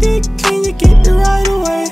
dick, can you get the right away?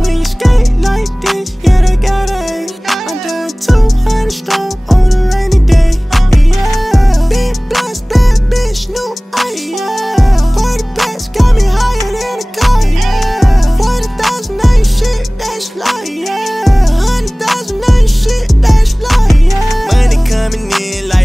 When you skate like this, yeah, they got a. I'm doing 200 strong on a rainy day. Yeah. Big blunts, bad bitch, new ice. Yeah. 40 packs got me higher than a car. Yeah. 40,000 ain't shit, that's life. Yeah. 100,000 ain't shit, that's life. Yeah. Money coming in like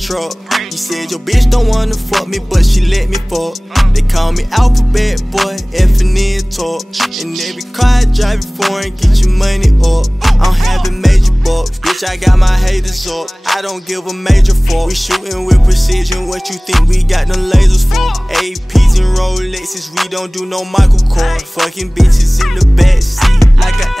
truck. You said your bitch don't wanna fuck me, but she let me fuck. They call me alphabet boy, F and N talk. And every car I drive foreign, get your money up. I'm having major bucks, bitch. I got my haters up. I don't give a major fuck. We shooting with precision. What you think we got them lasers for? APs and Rolexes, we don't do no Michael Kors. Fucking bitches in the back seat like an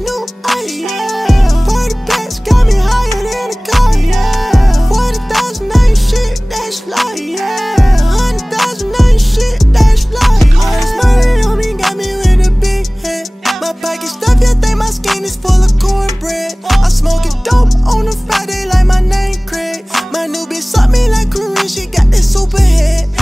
new ice. Yeah. 40 packs got me higher than a car. Yeah. 40,000 ain't shit, that's life. Yeah. 100,000 ain't shit, that's life. All this money on me got me with a big head. My pocket stuff, you think my skin is full of cornbread. I'm smoking dope on a Friday like my name Craig. My new bitch suck me like Karrine, she got that super head.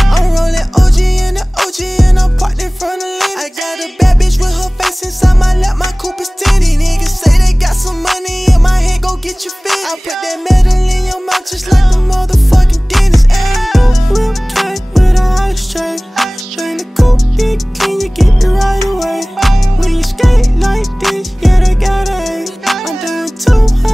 Motherfucking